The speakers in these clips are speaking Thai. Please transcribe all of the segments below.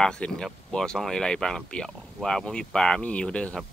ปลาขึ้นครับบ่อสองไรๆบางลำเปียวว่าผมมีปลามีอยู่เด้อครับ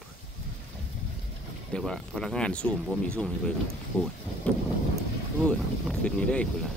แต่ว่าพนักงานซุ่มผมมีซุ่มให้เบิ่งพูดพูดขึ้นนี่ได้พุ่นละ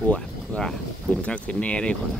ปวดว่าขึ้นคักขึ้นแน่ได้พุ่น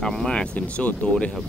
คำมากขึ้นโซ่โตได้ครับ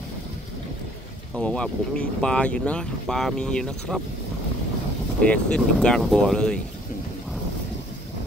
เขาบอกว่าผมมีปลาอยู่นะปลามีอยู่นะครับแต่ขึ้นอยู่กลางบ่อเลย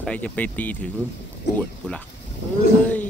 ใครจะไปตีถึงปวดพุ่นละเฮ้ย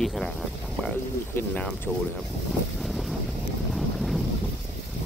ีขนาดครับปึ้ขึ้นน้ำโชว์เลยครับ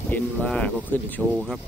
เย็นมากก็ขึ้นโชว์ครับ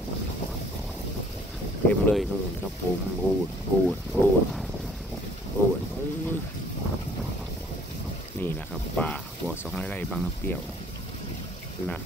เต็มเลยนู่นครับผมพูดพูดพูดพูดอื้อนี่นะครับป่าบ่อสองไร่ๆบางน้ำเปรี้ยวนะ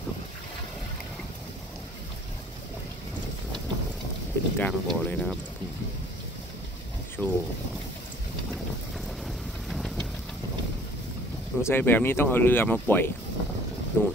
เป็นกลางบ่อเลยนะครับ โชว์ สงสัยแบบนี้ต้องเอาเรือมาปล่อยนู่น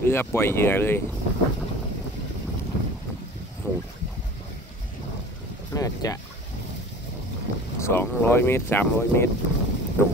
เรือปล่อยเหยื่อเลยโอ้น่าจะสองร้อยเมตรสามร้อยเมตรนู่น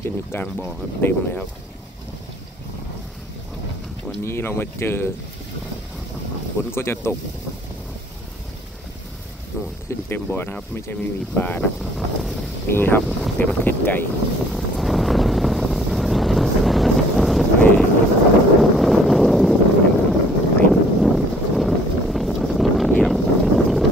เป็นอยู่กลางบ่อครับเต็มเลยครับ วันนี้เรามาเจอฝนก็จะตก นู่นขึ้นเต็มบ่อนะครับ ไม่ใช่ไม่มีปลานะมีครับแต่มันขึ้นไก่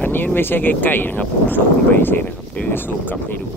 อันนี้ไม่ใช่ใกล้ๆนะครับผมซูมไปเฉยนะครับ เดี๋ยวจะซูมกลับให้ดู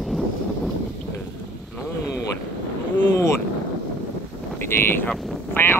นู่นนู่นเป็นยังไงครับแป๊ว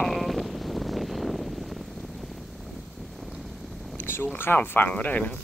ซูมข้ามฝั่งก็ได้นะครับ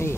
นี่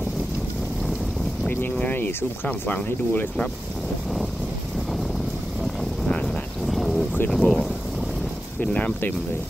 เป็นยังไงซูมข้ามฝั่งให้ดูเลยครับนั่นนะโอ้ขึ้นบ่อขึ้นน้ำเต็มเลย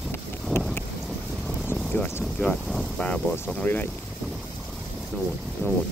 ยอดสุดยอดปลาบ่อสองร้อยไร่โน่นโน่น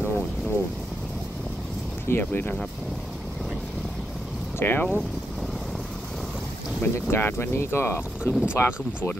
โน่นโน่นเพียบเลยนะครับแจ๋วบรรยากาศวันนี้ก็คึมฟ้าคึมฝน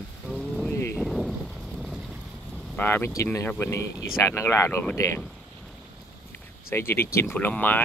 ปลาไม่กินนะครับ วันนี้อีสานนักล่าโดนมาแดงใส่จะได้กินผลไม้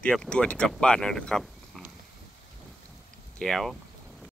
เตรียมตัวจะกลับบ้านแล้วนะครับแก้ว